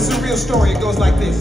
this is a real story. It goes like this.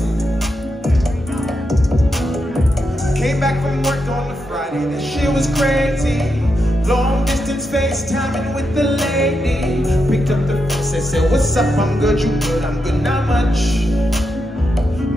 Came back from work on a Friday. That shit was crazy. Long distance FaceTiming with the lady. Picked up the phone, said, said, What's up? I'm good, you good? I'm good, not much.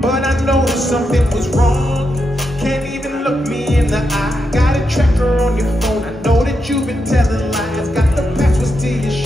But I noticed something was wrong. Can't even look me in the eye. Got a tracker on your phone. I know that you've been telling lies. Got the passwords to your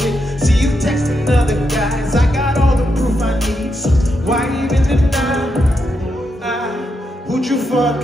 fuck?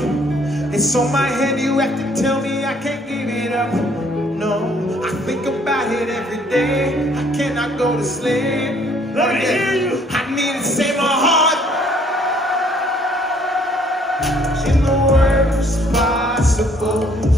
It's on my head. You have to tell me I can't give it up. No, I think about it every day. I cannot go to sleep. Let me hear you. I need to save my heart in the worst possible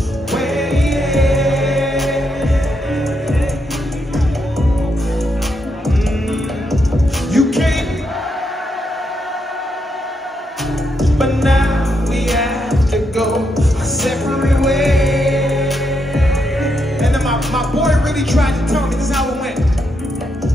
really tried to tell me this is how it went.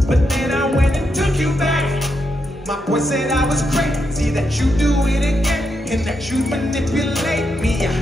But then I went and took you back. My boy said I was crazy, that you do it again, and that you manipulate me. I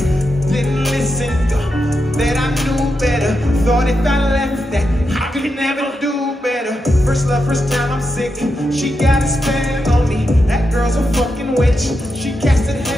didn't listen, that I knew better. Thought if I left that, I could never do better. First love, first time I'm sick. She got a spell on me. That girl's a fucking witch. She casted hell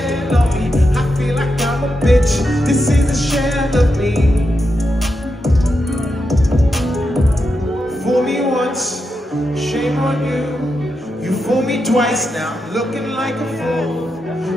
me once, shame on you. You fool me twice now, I'm looking like a fool.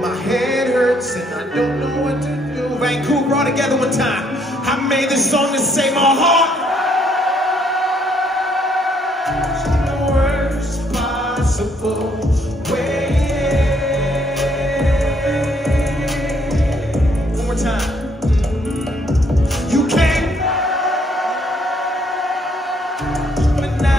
My head hurts and I don't know what to do. Vancouver all together one time. I made this song to save my heart. The worst possible way. One more time.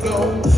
But